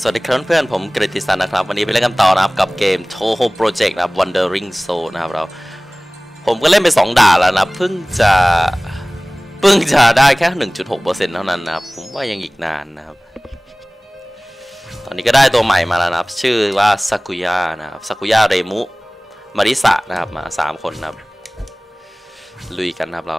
สวัสดีครับเพื่อนผมกฤติสันนะครับ วันนี้ไปเล่นกันต่อนะครับกับเกม Toho Project นะครับ Wandering Soul นะครับเรา ผมก็เล่นไป 2 ด่าแล้วนะเพิ่งจะเพิ่งจะได้แค่ 1.6%เท่านั้นนะครับ ผมว่ายังอีกนานนะครับ ตอนนี้ก็ได้ตัวใหม่มาแล้วนะครับ ชื่อว่าซากุย่านะครับซากุย่าเรมุมาริสะนะครับมา 3 คนนะครับ ลุยกันนะครับเรา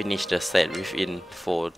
finish the set within 4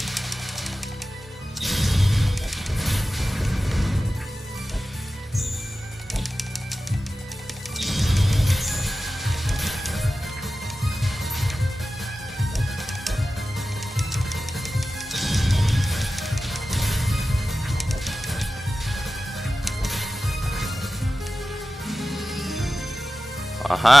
อ่าฮะ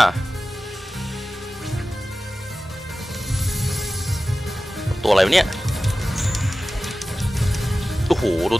ตัวอะไรวะเนี่ย โอ้โหดู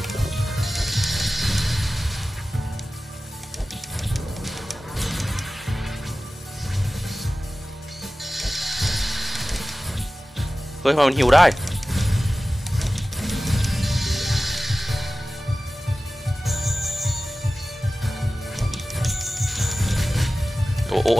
เฮ้ยมมันฮิวได้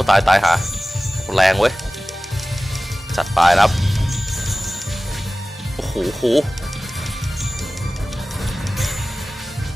ตายตายหาแรงเว้ย จัดไปครับ โอ้โหโห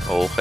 โอเค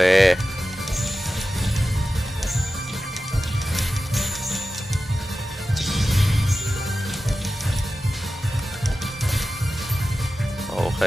โอเค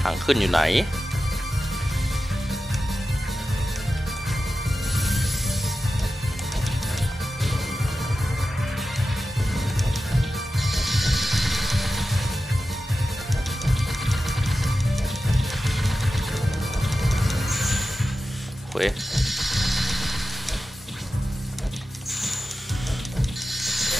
ทางขึ้นอยู่ไหน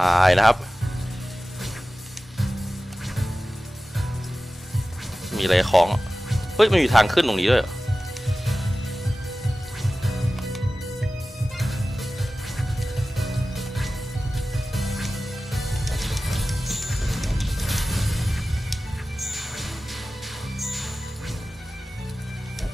ตายนะครับ มีอะไรของ เฮ้ย มันมีทางขึ้นตรงนี้ด้วยเหรอ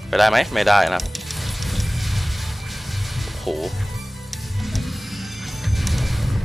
ไปได้ไหมไม่ได้นะโอ้โห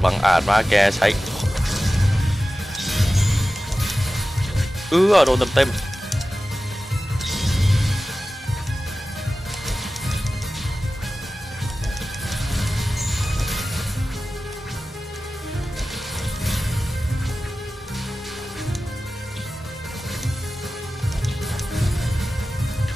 บังอาจมาแกใช้ เออโดนเต็มเต็ม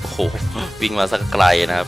โอ้โหวิ่งมาสักไกลนะครับ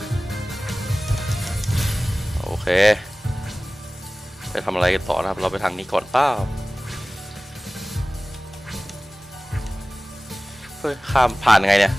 โอเค ทำอะไรกันต่อนะครับ เราไปทางนี้ก่อนเป้าเฮ้ยข้ามผ่านยังไงเนี่ย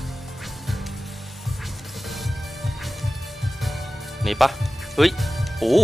นี่ปะเฮ้ยโอ้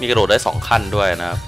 มีกระโดดได้สองขั้นด้วยนะครับ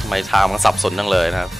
ทำไมทางมันสับสนจังเลยนะครับ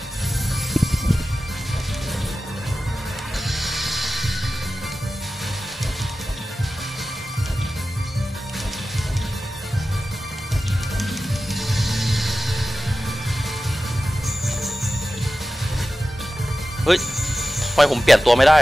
ทำไมผมเปลี่ยนตัวไม่ได้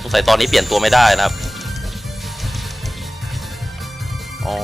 สงสัยตอนนี้เปลี่ยนตัวไม่ได้นะครับ อ๋อ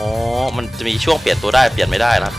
มันจะมีช่วงเปลี่ยนตัวได้เปลี่ยนไม่ได้นะครับ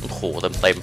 โอ้โหเต็มเต็ม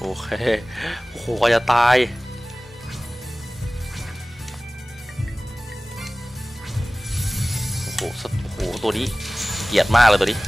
โอเค โอ้โหจะตายโอ้โหโอ้โหตัวนี้เกลียดมากเลยตัวนี้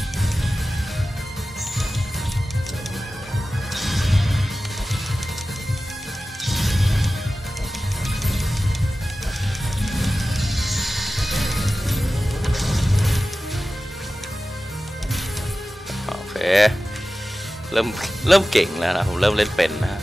เริ่มเริ่มเก่งแล้วนะผมเริ่มเล่นเป็นนะ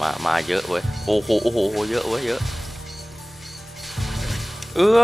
มามาเยอะเว้ยโอ้โหโอ้โหเยอะเว้ยเยอะเอื้อ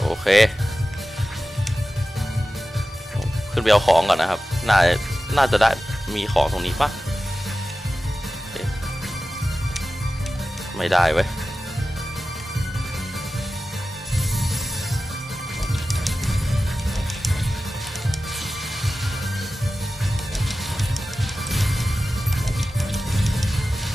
โอเค ขึ้นไปเอาของก่อนนะครับ น่า น่าจะได้มีของตรงนี้ปะไม่ได้เว้ย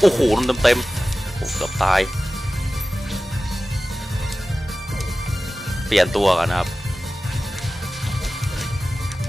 โอ้โหเต็มเต็มๆโอ้เกือบตาย เปลี่ยนตัวกันนะครับ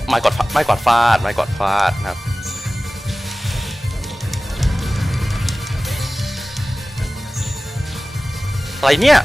ไม้กอดฟาดไม้กอดฟาดไม้กอดฟาดนะครับอะไรเนี่ย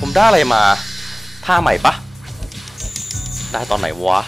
ผมได้อะไรมาท่าใหม่ปะได้ตอนไหนวะ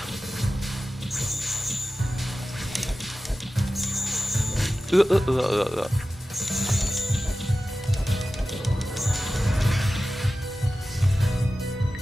เออเออเออเออเออ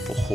โอ้โห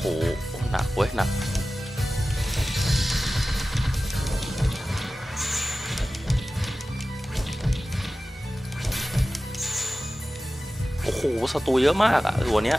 โอ้โหหนักเว้ยหนักโอ้โหศัตรูเยอะมากอะตัวเนี้ย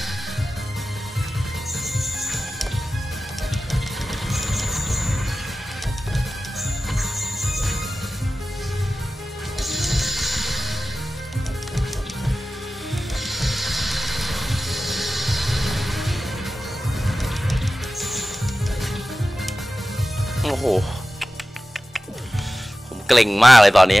เกรงมากเลยตอนนี้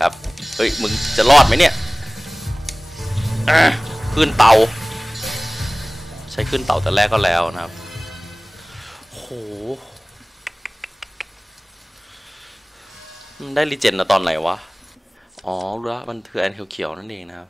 ครับเฮ้ยมึงจะรอดไหมเนี่ยอะขึ้นเตา ใช้ขึ้นเตาแต่แรกก็แล้วนะครับโหมันได้รีเจนนะตอนไหนวะ อ๋อรู้แล้วมันคืออันเขียวๆนั่นเองนะครับ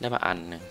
ได้มาอันหนึ่ง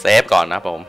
เซฟก่อนนะผม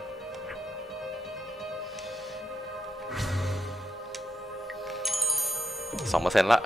สองเปอร์เซ็นต์ละ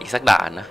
อีกสักด่านนะ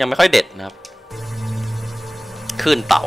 ยังไม่ค่อยเด็ดนะครับ ขึ้นเต่า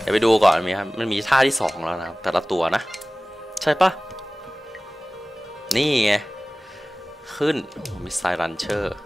เดี๋ยวไปดูก่อนมีครับ มันมีท่าที่สองแล้วนะครับ แต่ละตัวนะ ใช่ปะ นี่ไง ขึ้นมิสไซล์รันเชอร์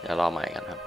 เดี๋ยวรอใหม่กันครับ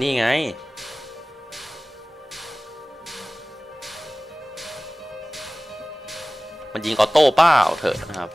นี่ไง มันยิงออโต้เป้าเถอะนะครับ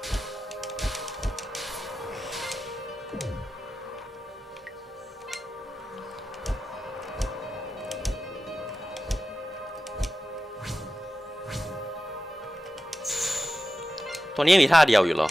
ตัวนี้มีท่าเดียวอยู่เหรอ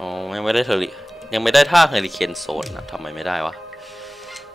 อ๋อ ยังไม่ได้เทอริยังไม่ได้ท่าเฮลิเคนโซนนะทำไมไม่ได้วะ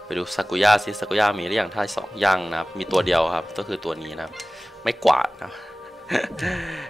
ไปดูซากุย่าซิซากุย่ามีหรือยังท่าสองยังนะครับ มีตัวเดียวครับ ก็คือตัวนี้นะครับ ไม่กวาดนะ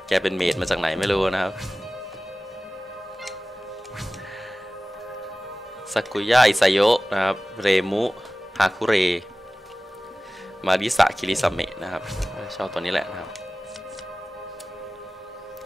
แกเป็นเมดมาจากไหนไม่รู้นะครับซากุย่าอิซาโยะนะครับ เรมุฮาคุเร มาริสะคิริซาเมะนะครับชอบตัวนี้แหละนะครับ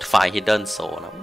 ไฟ Hidden Soul นะ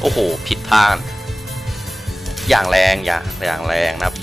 โอ้โห ผิดทาง อย่างแรง อย่างอย่างแรงนะครับ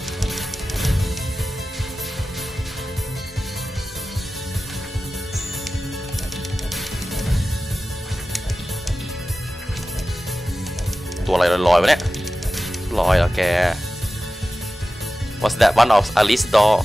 ตัวอะไรลอยๆวะเนี่ยลอยแล้วแก Was that one of Alice doll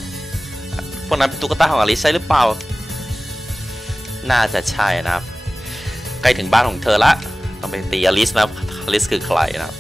พวกนั้นเป็นตุ๊กตาของอลิซใช่หรือเปล่า น่าจะใช่นะครับ ใกล้ถึงบ้านของเธอละ ต้องไปตีอลิซนะครับอลิซคือใครนะครับ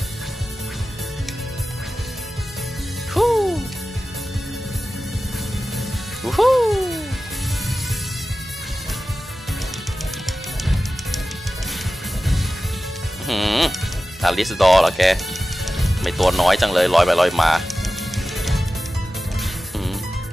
อลิสดอร์เหรอแก ไม่ตัวน้อยจังเลยลอยไปลอยมา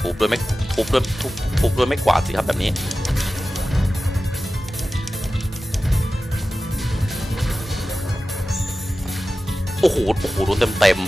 ทุบด้วยไม่ทุบด้วยทุบทุบด้วยไม่กวาดสิครับแบบนี้ โอ้โห โอ้โหโดนเต็มเต็ม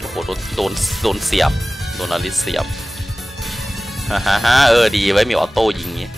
โอ้โหโดนโดนโดนเสียบ โดนอลิสเสียบ ฮ่าฮ่าเออดีไว้มีออโต้ยิงงี้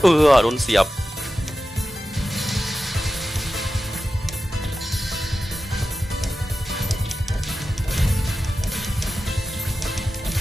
เออโดนเสียบ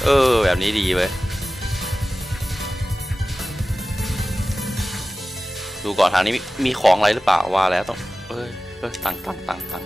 เออ แบบนี้ดีเว้ย ก่อนทางนี้มีของอะไรหรือเปล่าว่าแล้วต้องเอ้ยเอ้ยตังตังตังตัง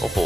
โอ้โห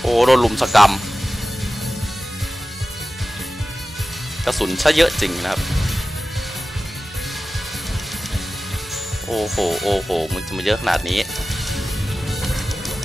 โอ้โดนลุมสกรรมกระสุนชะเยอะจริงนะครับ โอ้โห โอ้โห มึงจะมาเยอะขนาดนี้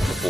โอ้โห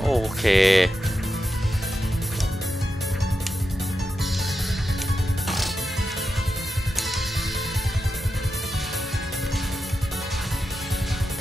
โอเค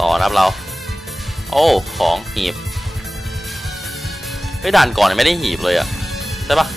ต่อครับเรา โอ้ของหีบเฮ้ยด่านก่อนไม่ได้หีบเลยอะใช่ปะ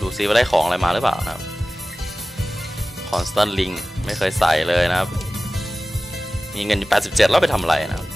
ดูซิว่าได้ของอะไรมาหรือเปล่านะครับ Constant Link ไม่เคยใส่เลยนะครับ มีเงินอยู่ 87 แล้วไปทำอะไรนะครับ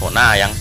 หัวหน้ายัง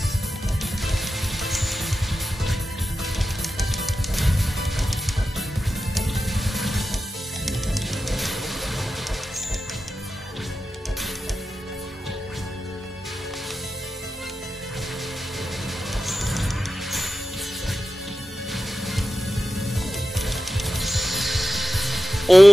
โอ้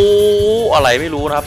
อะไรไม่รู้นะครับ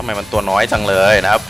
ำไมมันตัวน้อยจังเลยนะครับ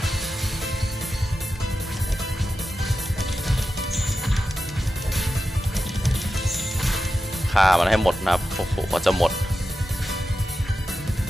ฆ่ามันให้หมดนะครับโอ้โหกว่าจะหมด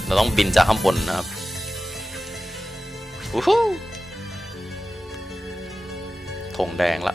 เราต้องบินจากข้างบนนะครับอู้หูธงแดงละ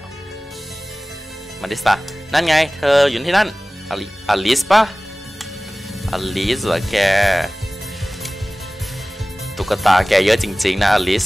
มาดิสตานั่นไง เธออยู่ที่นั่นอลิอลิสปะอลิสเหรอแก ตุ๊กตาแกเยอะจริง ๆ นะ Alice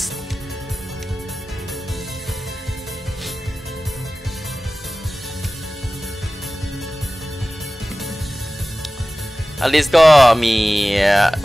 Alice ก็มี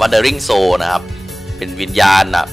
Wandering Soul นะครับ เป็นวิญญาณนะ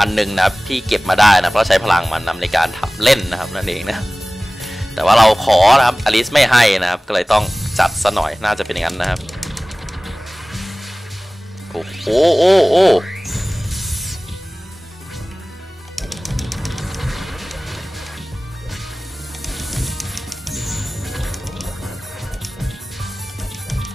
อันหนึ่งนะที่เก็บมาได้นะเพราะใช้พลังมันนำในการทำเล่นนะครับนั่นเองนะแต่ว่าเราขอนะครับอลิสไม่ให้นะครับ ก็เลยต้องจัดซะหน่อยน่าจะเป็นอย่างนั้นนะครับโอ้โหโอ้โอ้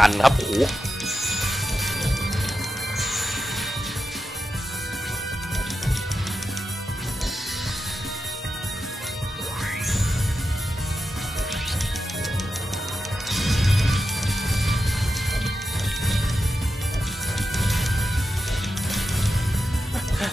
กันครับโอ้โห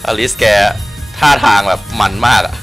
อลิสแกท่าทางแบบมันมากอะ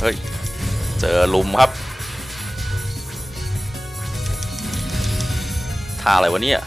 เฮ้ย เจอลุมครับาอะไรวะเนี่ย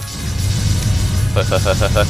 เฮ้ยเฮ้ยเฮ้ย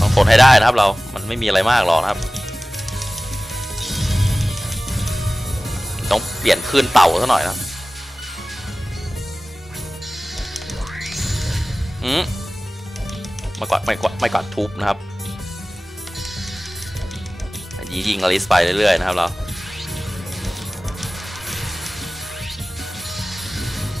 ต้องทนให้ได้นะครับเรา มันไม่มีอะไรมากหรอกนะครับ ต้องเปลี่ยนคลื่นเต่าซะหน่อยนะอืมไม่กวาดไม่กวาดไม่กวาดทุบนะครับยิงยิงอลิสไปเรื่อยๆนะครับเรา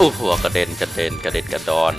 โอ้โหกระเด็นกระเด็นกระเด็นกระดอน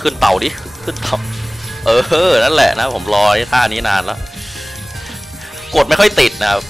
ขึ้นเต่าดิ ขึ้นเต่า เออ นั่นแหละนะ ผมรอท่านี้นานแล้ว กดไม่ค่อยติดนะครับ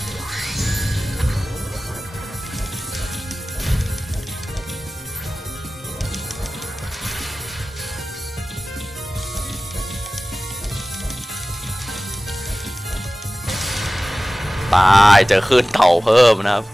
ตายเจอคลื่นเต่าเพิ่มนะครับ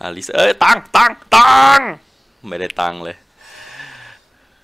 อาลิสเอ้ยตังตังตังไม่ได้ตังเลย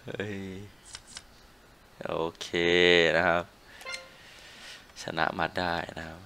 เโอเคนะครับ ชนะมาได้นะครับ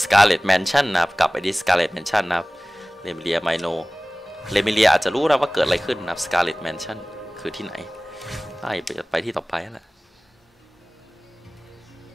Scarlet Mansion นะครับ กลับไปที่ Scarlet Mansion นะครับเรมเลียไมโน เลมิเลียอาจจะรู้นะว่าเกิดอะไรขึ้นนะครับ Scarlet Mansion คือที่ไหนไล่ไปไปที่ต่อไปนั่นแหละ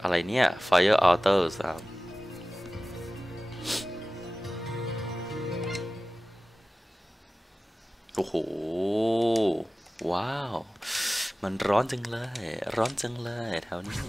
อะไรเนี่ย Fire Altars ครับโอ้โห ว้าว มันร้อนจังเลย ร้อนจังเลยแถวนี้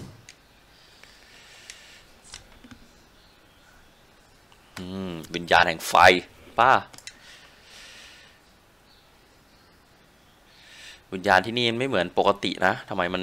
อืมวิญญาณแห่งไฟ ป้า วิญญาณที่นี่ไม่เหมือนปกตินะทำไมมัน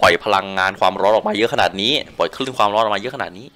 ปล่อยพลังงานความร้อนออกมาเยอะขนาดนี้ ปล่อยคลื่นความร้อนออกมาเยอะขนาดนี้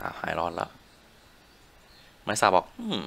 อ่าหายร้อนแล้วไม่ทราบบอกอืม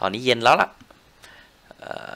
ตอนนี้เย็นแล้วล่ะ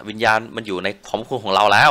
วิญญาณมันอยู่ในความควบคุมของเราแล้ว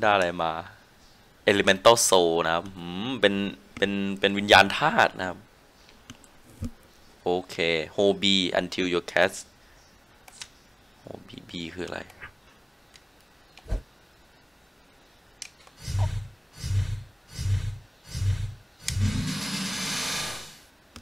ได้อะไรมา Elemental Soul นะครับเป็นเป็นเป็นวิญญาณธาตุนะครับ โอเค hold B until your cast hold B B คืออะไร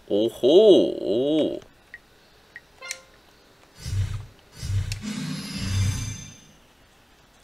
โอ้โห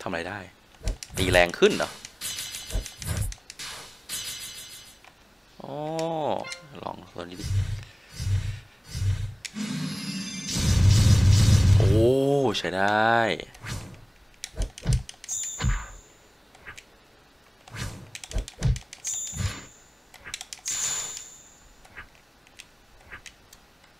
ทำอะไรได้ ตีแรงขึ้นเหรออ๋อลองตัวนี้ดิ โอ้ใช้ได้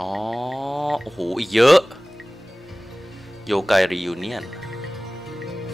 อ๋อ โอ้โห อีกเยอะ โยไกรียูเนียน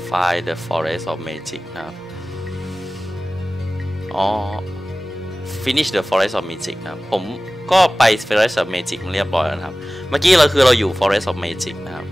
Find the Forest of Magic นะครับ อ๋อ Finish the Forest of Magic นะครับ ผมก็ไป Forest of Magic มาเรียบร้อยแล้วนะครับ เมื่อกี้เราคือเราอยู่ Forest of Magic นะครับ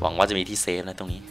หวังว่าจะมีที่เซฟนะตรงนี้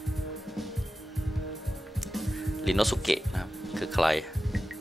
ลินโนสุเกะนะครับ คือใคร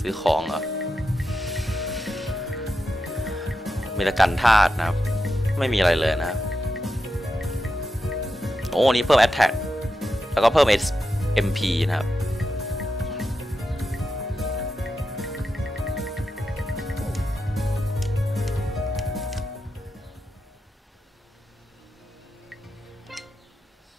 ซื้อของเหรอมีแต่กันธาตุนะครับ ไม่มีอะไรเลยนะครับ โอ้นี่เพิ่ม attack แล้วก็เพิ่ม MP นะครับ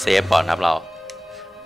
เซฟก่อนครับเรา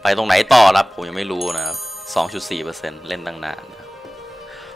ไปตรงไหนต่อครับ ผมยังไม่รู้นะครับ 2.4%เล่นตั้งนานนะครับ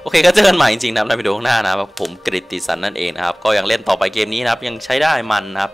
โอเคก็เจอกันใหม่จริงๆนะครับในวิดีโอข้างหน้านะครับผมกริติสันนั่นเองนะครับ ก็ยังเล่นต่อไปเกมนี้นะครับ ยังใช้ได้มันนะครับ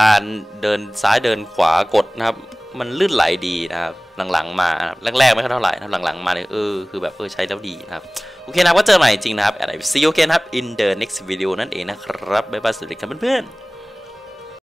การเดินซ้ายเดินขวากดนะครับ มันลื่นไหลดีนะครับหลังๆมานะครับแรกๆไม่ค่อยเท่าไหร่นะครับหลังๆมาเนี่ยเออคือแบบเออใช้แล้วดีนะครับโอเคนะก็เจอใหม่จริงนะครับอะไรซีโอเคนะครับ in the next video นั่นเองนะครับบ๊ายบายสวัสดีครับเพื่อนๆ